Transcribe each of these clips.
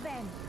then.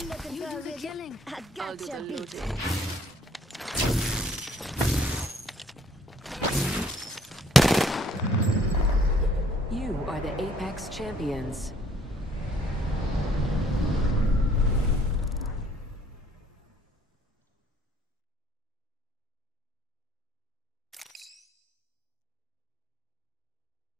You do the killing. I looting. You are the Apex Champions.